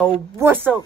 Oh, what's up?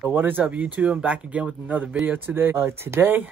What is up, YouTube? I'm back again with another video today. Uh, today,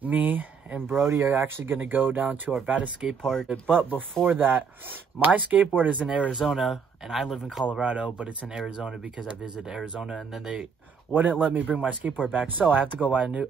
me and Brody are actually going to go down to our Arvada skate park. But before that, my skateboard is in Arizona, and I live in Colorado, but it's in Arizona because I visited Arizona, and then they wouldn't let me bring my skateboard back, so I have to go buy a new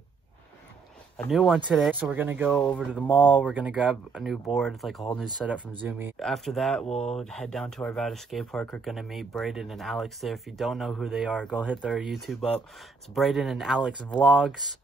a new one today. So we're gonna go over to the mall. We're gonna grab a new board, It's like a whole new setup from Zumiez. After that, we'll head down to Arvada skate park. We're gonna meet Braden and Alex there. If you don't know who they are, go hit their YouTube up. It's Braden and Alex vlogs.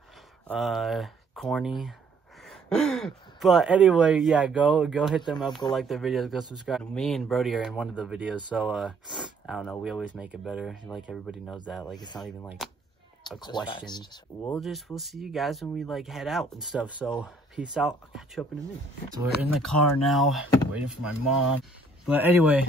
Uh, corny. but anyway, yeah, go go hit them up. Go like their videos. Go subscribe. Me and Brody are in one of the videos, so uh, I don't know. We always make it better. Like everybody knows that. Like it's not even like a question. We'll just we'll see you guys when we like head out and stuff. So peace out. I'll catch you up in a minute. So we're in the car now, waiting for my mom. But anyway,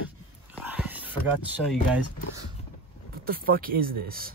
I forgot to show you guys. What the fuck is this?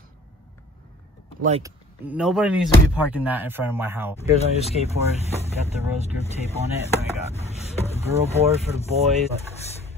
Like nobody needs to be parking that in front of my house. Here's my new skateboard. Got the rose grip tape on it. And I got a girl board for the boys.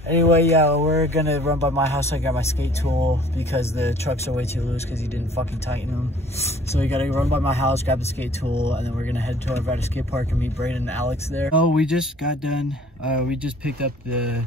Anyway, yeah, we're gonna run by my house. I got my skate tool because the trucks are way too loose because he didn't fucking tighten them. So we gotta run by my house, grab the skate tool, and then we're gonna head to our Arvada skate park and meet Braden and Alex there. Oh, we just got done. Uh, we just picked up the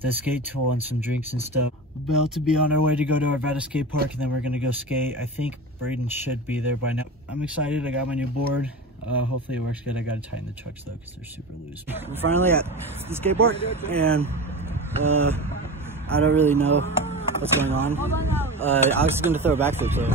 the skate tool and some drinks and stuff. We're About to be on our way to go to Arvada skate park and then we're gonna go skate. I think Braden should be there by now. I'm excited. I got my new board. Uh, hopefully it works good. I gotta tighten the trucks though because they're super loose. We're finally at the skateboard and uh, I don't really know what's going on. Uh, Alex is gonna throw a backflip today.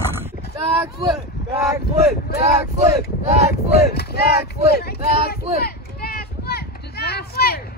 Backflip, backflip, backflip, backflip, backflip, backflip. Backflip! Backflip!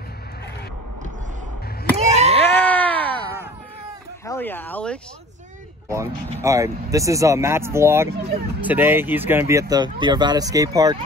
Yeah! yeah! Hell yeah, Alex. All right, this is uh, Matt's vlog. Today he's gonna be at the the Arvada skate park,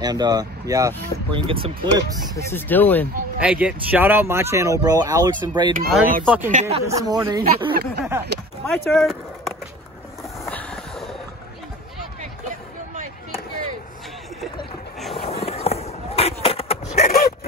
and uh, yeah, we're gonna get some clips. This is Dylan. Hey, get shout out my channel, bro. Alex and Braden I already fucking did this morning. my turn.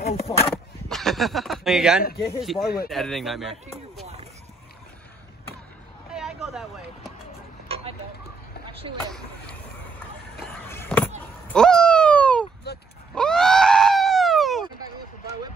Oh fuck. again. Get his Keep- bar with. Editing nightmare. Hey, I go that way. I don't. Actually, wait. Ooh! Look. Ooh! Come back and look for bar whip.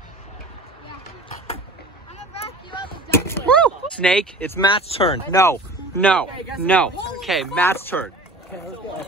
Woo! Snake, it's Matt's turn. No, no, no. Okay, Matt's turn.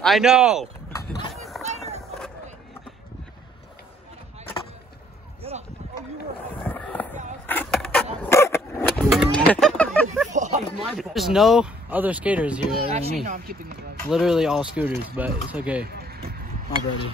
I know. There's no other skaters here Actually, no, I'm keeping it. Literally all scooters, but it's okay. My buddy.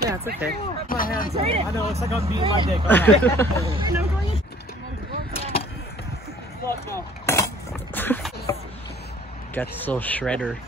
Yeah, it's okay. My hands. I know, it's like I'm beating my dick. Fuck no. Got so shredder.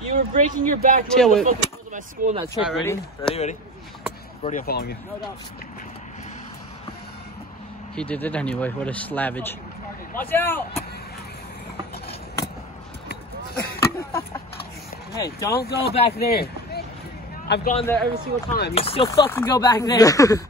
You were breaking your back Chill running the it. fucking of my school in that trick, ready? Brandon. Ready, ready. Brody, I'm following you. No doubt. He did it anyway. What a slavage. Watch out! hey, don't go back there. I've gone there every single time. You still fucking go back there.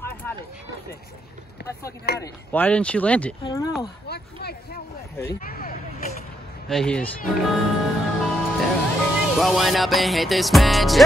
I had it. Perfect. I fucking had it. Why didn't you land it? I don't know. Hey. There he is. Growing up and hit this magic.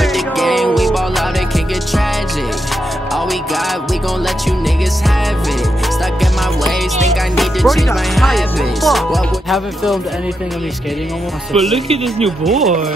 With the game, we ball out, it can get tragic. All we got, we gon' let you niggas have it. Stuck in my ways, think I need to change my habits. What would Haven't filmed anything of me skating almost. But look at this new board.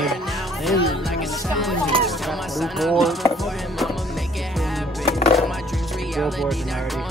Blue board. Girl board and I already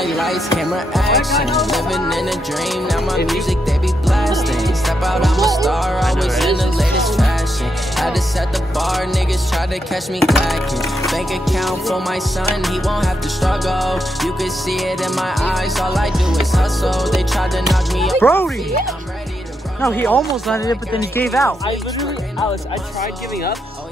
They like lights, camera, action. Oh living in a dream, now my music they be blasting. Step out, I'm a star, always in the latest fashion. Had to set the bar, niggas try to catch me lacking. Bank account for my son, he won't have to struggle. You can see it in my eyes, all I do is hustle. They tried to knock me up. Brody! I'm ready to run. No, he almost landed it, but then he gave out. I literally, Alice, I tried giving up. Oh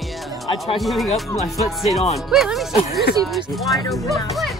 yeah. I tried giving up, but my foot stayed on. Wait, let me see. Let me see. Let me see. Wide open now.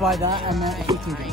By that, I meant he can get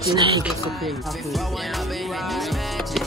Skinny gets the pig. Growing up and hit this magic.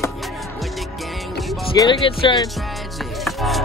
With the game, Get it, get started.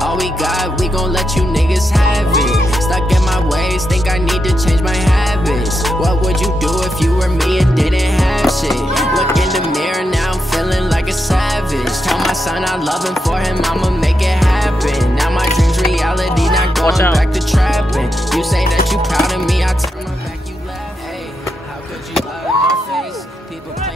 All we got, we gon' let you niggas have it. Stuck in my ways, think I need to change my habits. What would you do if you were me and didn't have shit? Look in the mirror, now I'm feeling like a savage. Tell my son I love him for him, I'ma make it happen. Now my dreams reality, not going back to trapping. You say that you proud of me, I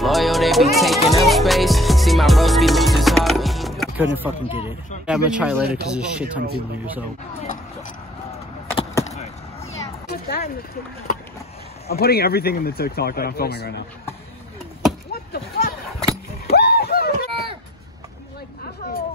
loyal, they be taking up space. See my bros be losing heart when Couldn't fucking get it. I'm gonna try it later because there's a shit ton of people here, so. Put that in the kitchen. I'm putting everything in the TikTok that I'm filming right now. What the fuck?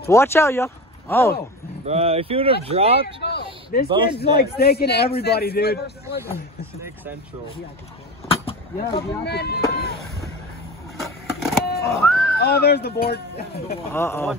Watch out, yo. Oh, oh. Bro, if you would have dropped, this Both kid's like steps. staking everybody, dude. Snake Central. Oh, there's the board. Uh oh.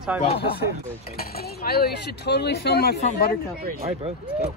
Milo, you should totally film my front buttercup. Alright, bro. Go.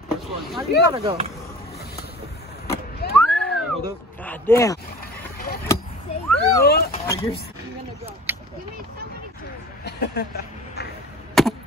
You gotta go. Hold up. God damn.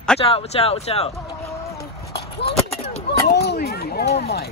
Watch out, watch out, watch out. Holy, oh my.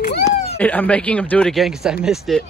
I'm making him do it again because I missed it.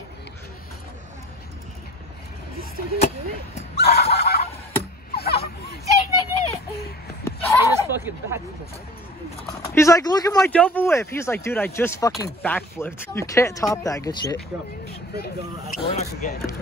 He just fucking back. He's like, look at my double whip. He's like, dude, I just fucking backflipped. You can't top that. Good shit. We're not gonna get it.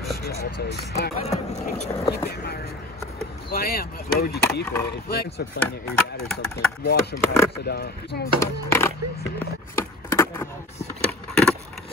Well, I am. Where would you keep it? If your parents are playing it, or your dad or something. Wash them, pass it out.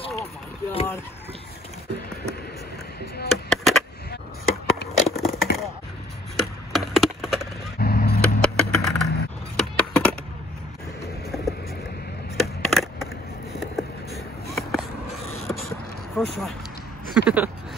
Oh my god. First try.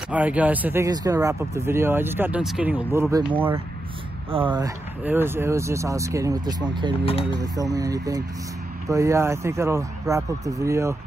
All right, guys. I think it's gonna wrap up the video. I just got done skating a little bit more. Uh, it was it was just I was skating with this one kid and we weren't really filming anything. But yeah, I think that'll wrap up the video.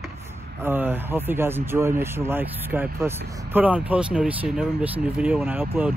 Uh, hopefully you guys enjoy. Make sure to like, subscribe, plus put on post notice so you never miss a new video when I upload.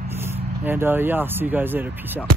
And uh, yeah, I'll see you guys later. Peace out.